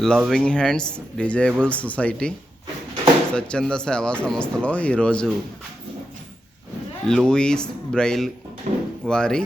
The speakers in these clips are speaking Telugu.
లవింగ్ హ్యాండ్స్ డిజేబుల్ సొసైటీ స్వచ్ఛంద సేవా సంస్థలో ఈరోజు లూయిస్ బ్రైల్ వారి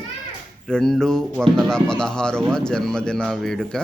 రెండు వందల పదహారవ జన్మదిన వేడుక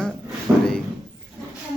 మరి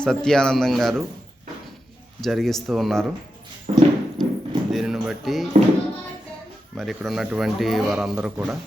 సత్యానందం గారు జరిగిస్తూ ఉన్నారు. దీనిని బట్టి మరి ఇక్కడ ఉన్నటువంటి వారందరూ కూడా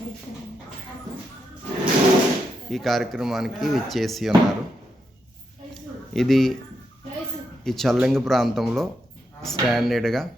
ఈ కార్యక్రమానికి విచ్చేసి ఉన్నారు. ఇది ఈ చల్లంగి ప్రాంతంలో స్టాండర్డ్గా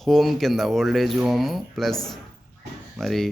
హోమ్ కింద ఓల్డ్ ఏజ్ హోము ప్లస్ మరి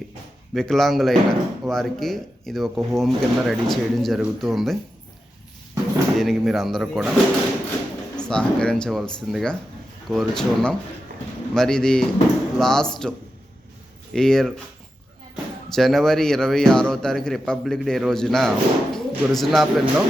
వికలాంగులైన వారికి ఇది ఒక హోమ్ కింద రెడీ చేయడం జరుగుతూ ఉంది దీనికి మీరు అందరూ కూడా సహకరించవలసిందిగా కోరుచు ఉన్నాం. మరి ఇది లాస్ట్ ఇయర్ జనవరి ఇరవై ఆరో తారీఖు రిపబ్లిక్ డే రోజున గురుజనాపల్లిలో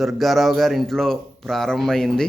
దుర్గారావు గారి ఇంట్లో ప్రారంభమైంది.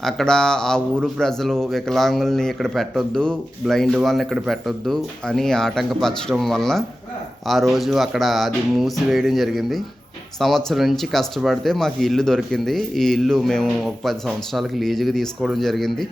అక్కడ ఆ ఊరు ప్రజలు వికలాంగుల్ని ఇక్కడ పెట్టొద్దు బ్లైండ్ వాళ్ళని ఇక్కడ పెట్టొద్దు అని ఆటంకపరచడం వలన ఆ రోజు అక్కడ అది మూసివేయడం జరిగింది. సంవత్సరం నుంచి కష్టపడితే మాకు ఇల్లు దొరికింది. ఈ ఇల్లు మేము ఒక పది సంవత్సరాలకి లీజుగా తీసుకోవడం జరిగింది.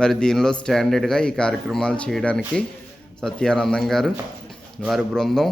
మరి దీనిలో స్టాండర్డ్గా ఈ కార్యక్రమాలు చేయడానికి సత్యానందం గారు వారి బృందం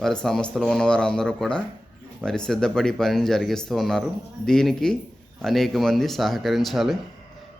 వారి సంస్థలో ఉన్న వారందరూ కూడా మరి సిద్ధపడి పనిని జరిగిస్తూ ఉన్నారు. దీనికి అనేక మంది సహకరించాలి.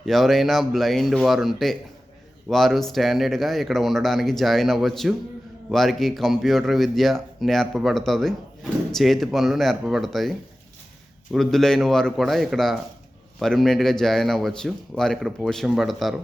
ఎవరైనా బ్లైండ్ వారు ఉంటే వారు స్టాండర్డ్గా ఇక్కడ ఉండడానికి జాయిన్ అవ్వచ్చు. వారికి కంప్యూటర్ విద్య నేర్పబడుతుంది. చేతి పనులు నేర్పబడతాయి. వృద్ధులైన వారు కూడా ఇక్కడ పర్మనెంట్గా జాయిన్ అవ్వచ్చు. వారు ఇక్కడ పోషింపబడతారు.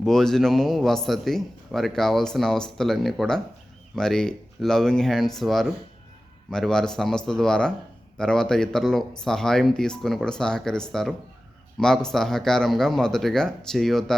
భోజనము వసతి వారికి కావాల్సిన అవసరాలన్నీ కూడా మరి లవింగ్ హ్యాండ్స్ వారు మరి వారి సంస్థ ద్వారా తర్వాత ఇతరులు సహాయం తీసుకొని కూడా సహకరిస్తారు. మాకు సహకారంగా మొదటిగా చేయూత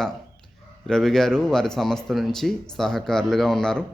రవి గారు వారి సంస్థ నుంచి సహకారులుగా ఉన్నారు.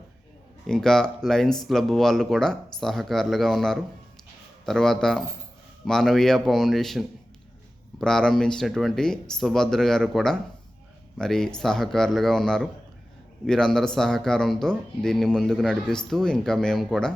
ఇంకా లయన్స్ క్లబ్ వాళ్ళు కూడా సహకారులుగా ఉన్నారు. తర్వాత మానవీయ ఫౌండేషన్ ప్రారంభించినటువంటి సుభద్ర గారు కూడా మరి సహకారులుగా ఉన్నారు. వీరందరి సహకారంతో దీన్ని ముందుకు నడిపిస్తూ ఇంకా మేము కూడా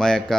మా యొక్క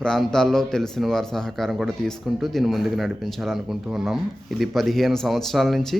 ప్రాంతాల్లో తెలిసిన వారి సహకారం కూడా తీసుకుంటూ దీన్ని ముందుకు నడిపించాలనుకుంటూ ఉన్నాం. ఇది పదిహేను సంవత్సరాల నుంచి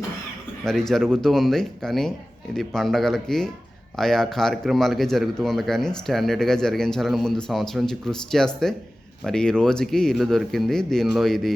మరి జరుగుతూ ఉంది. కానీ ఇది పండగలకి ఆయా కార్యక్రమాలకే జరుగుతూ ఉంది. కానీ స్టాండర్డ్గా జరిగించాలని ముందు సంవత్సరం నుంచి కృషి చేస్తే మరి ఈ రోజుకి ఇల్లు దొరికింది. దీనిలో ఇది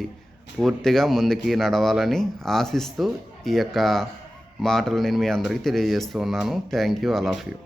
పూర్తిగా ముందుకి నడవాలని ఆశిస్తూ ఈ యొక్క మాటలు నేను మీ అందరికీ తెలియజేస్తూ ఉన్నాను. Thank you. All of you